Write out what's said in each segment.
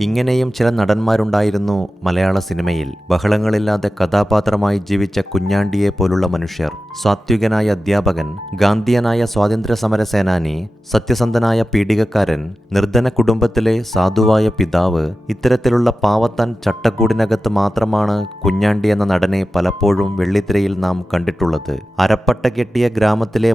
ഇങ്ങനെയും ചില നടന്മാരുണ്ടായിരുന്നു മലയാള സിനിമയിൽ. ബഹളങ്ങളില്ലാതെ കഥാപാത്രമായി ജീവിച്ച കുഞ്ഞാണ്ടിയെ പോലുള്ള മനുഷ്യർ. സാത്വികനായ അധ്യാപകൻ ഗാന്ധിയനായ സ്വാതന്ത്ര്യ സമര സേനാനി സത്യസന്ധനായ പീഡികക്കാരൻ നിർധന കുടുംബത്തിലെ സാധുവായ പിതാവ് ഇത്തരത്തിലുള്ള പാവത്താൻ ചട്ടക്കൂടിനകത്ത് മാത്രമാണ് കുഞ്ഞാണ്ടി എന്ന നടനെ പലപ്പോഴും വെള്ളിത്തിരയിൽ നാം കണ്ടിട്ടുള്ളത്. അരപ്പട്ട കെട്ടിയ ഗ്രാമത്തിലെ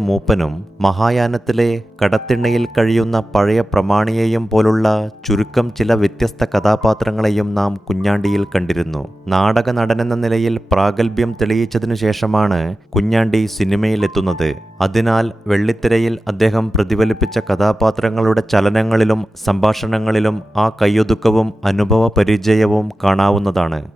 മൂപ്പനും മഹായാനത്തിലെ കടത്തിണ്ണയിൽ കഴിയുന്ന പഴയ പ്രമാണിയെയും പോലുള്ള ചുരുക്കം ചില വ്യത്യസ്ത കഥാപാത്രങ്ങളെയും നാം കുഞ്ഞാണ്ടിയിൽ കണ്ടിരുന്നു. നാടക നടനെന്ന നിലയിൽ പ്രാഗൽഭ്യം തെളിയിച്ചതിനു ശേഷമാണ് കുഞ്ഞാണ്ടി സിനിമയിലെത്തുന്നത്. അതിനാൽ വെള്ളിത്തിരയിൽ അദ്ദേഹം പ്രതിഫലിപ്പിച്ച കഥാപാത്രങ്ങളുടെ ചലനങ്ങളിലും സംഭാഷണങ്ങളിലും ആ കയ്യൊതുക്കവും അനുഭവ പരിചയവും കാണാവുന്നതാണ്.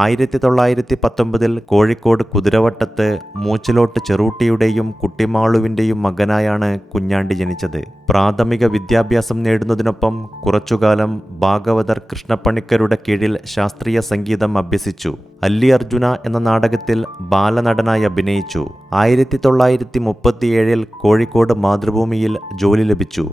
ആയിരത്തി തൊള്ളായിരത്തി പത്തൊമ്പതിൽ കോഴിക്കോട് കുതിരവട്ടത്ത് മൂച്ചിലോട്ട് ചെറൂട്ടിയുടെയും കുട്ടിമാളുവിന്റെയും മകനായാണ് കുഞ്ഞാണ്ടി ജനിച്ചത്. പ്രാഥമിക വിദ്യാഭ്യാസം നേടുന്നതിനൊപ്പം കുറച്ചുകാലം ഭാഗവതർ കൃഷ്ണപ്പണിക്കരുടെ കീഴിൽ ശാസ്ത്രീയ സംഗീതം അഭ്യസിച്ചു. അല്ലി അർജുന എന്ന നാടകത്തിൽ ബാലനടനായി അഭിനയിച്ചു. ആയിരത്തി തൊള്ളായിരത്തി മുപ്പത്തിയേഴിൽ കോഴിക്കോട് മാതൃഭൂമിയിൽ ജോലി ലഭിച്ചു.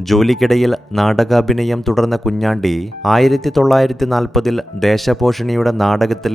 ജോലിക്കിടയിൽ നാടകാഭിനയം തുടർന്ന കുഞ്ഞാണ്ടി ആയിരത്തി തൊള്ളായിരത്തി നാൽപ്പതിൽ ദേശപോഷിണിയുടെ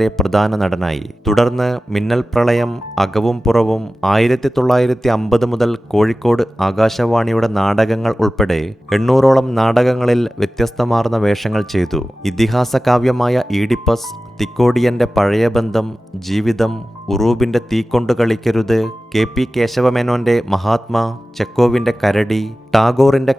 നാടകത്തിലെ പ്രധാന നടനായി. തുടർന്ന് മിന്നൽ പ്രളയം അകവും പുറവും ആയിരത്തി തൊള്ളായിരത്തി അമ്പത് മുതൽ കോഴിക്കോട് ആകാശവാണിയുടെ നാടകങ്ങൾ ഉൾപ്പെടെ എണ്ണൂറോളം നാടകങ്ങളിൽ വ്യത്യസ്തമാർന്ന വേഷങ്ങൾ ചെയ്തു. ഇതിഹാസ കാവ്യമായ ഈഡിപ്പസ് തിക്കോടിയന്റെ പഴയ ബന്ധം ജീവിതം ഉറൂബിന്റെ തീക്കൊണ്ട് കളിക്കരുത് കെ പി കേശവമേനോന്റെ മഹാത്മാ ചെക്കോവിന്റെ കരടി ടാഗോറിന്റെ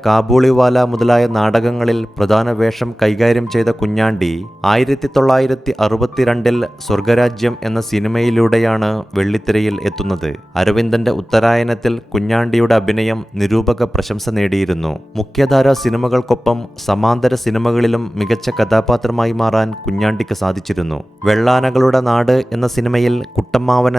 കാബൂളിവാല മുതലായ നാടകങ്ങളിൽ പ്രധാന വേഷം കൈകാര്യം ചെയ്ത കുഞ്ഞാണ്ടി ആയിരത്തി തൊള്ളായിരത്തി അറുപത്തിരണ്ടിൽ സ്വർഗരാജ്യം എന്ന സിനിമയിലൂടെയാണ് വെള്ളിത്തിരയിൽ എത്തുന്നത്. അരവിന്ദന്റെ ഉത്തരായനത്തിൽ കുഞ്ഞാണ്ടിയുടെ അഭിനയം നിരൂപക പ്രശംസ നേടിയിരുന്നു. മുഖ്യധാരാ സിനിമകൾക്കൊപ്പം സമാന്തര സിനിമകളിലും മികച്ച കഥാപാത്രമായി മാറാൻ കുഞ്ഞാണ്ടിക്ക് സാധിച്ചിരുന്നു. വെള്ളാനകളുടെ നാട് എന്ന സിനിമയിൽ കുട്ടമ്മാവൻ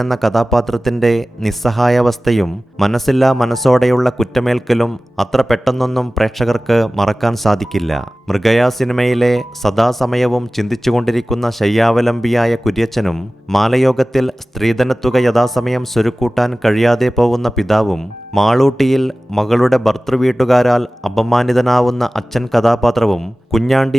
എന്ന കഥാപാത്രത്തിന്റെ നിസ്സഹായാവസ്ഥയും മനസ്സില്ലാ മനസ്സോടെയുള്ള കുറ്റമേൽക്കലും അത്ര പെട്ടെന്നൊന്നും പ്രേക്ഷകർക്ക് മറക്കാൻ സാധിക്കില്ല. മൃഗയ സിനിമയിലെ സദാസമയവും ചിന്തിച്ചുകൊണ്ടിരിക്കുന്ന ശയ്യാവലംബിയായ കുര്യച്ചനും മാലയോഗത്തിൽ സ്ത്രീധനത്തുക യഥാസമയം സ്വരുക്കൂട്ടാൻ കഴിയാതെ പോകുന്ന പിതാവും മാളൂട്ടിയിൽ മകളുടെ ഭർത്തൃവീട്ടുകാരാൽ അപമാനിതനാവുന്ന അച്ഛൻ കഥാപാത്രവും കുഞ്ഞാണ്ടി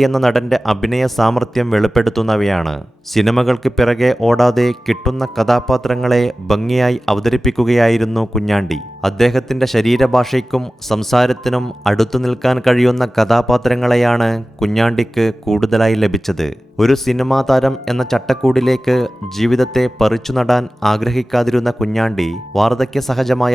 എന്ന നടന്റെ അഭിനയ സാമർഥ്യം വെളിപ്പെടുത്തുന്നവയാണ്. സിനിമകൾക്ക് പിറകെ ഓടാതെ കിട്ടുന്ന കഥാപാത്രങ്ങളെ ഭംഗിയായി അവതരിപ്പിക്കുകയായിരുന്നു കുഞ്ഞാണ്ടി. അദ്ദേഹത്തിന്റെ ശരീരഭാഷയ്ക്കും സംസാരത്തിനും അടുത്തു നിൽക്കാൻ കഴിയുന്ന കഥാപാത്രങ്ങളെയാണ് കുഞ്ഞാണ്ടിക്ക് കൂടുതലായി ലഭിച്ചത്. ഒരു സിനിമാ താരം എന്ന ചട്ടക്കൂടിലേക്ക് ജീവിതത്തെ പറിച്ചു നടാൻ ആഗ്രഹിക്കാതിരുന്ന കുഞ്ഞാണ്ടി വാർദ്ധക്യ സഹജമായ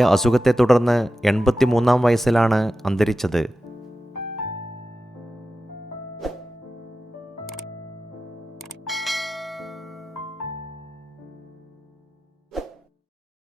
അസുഖത്തെ തുടർന്ന് എൺപത്തിമൂന്നാം വയസ്സിലാണ് അന്തരിച്ചത്.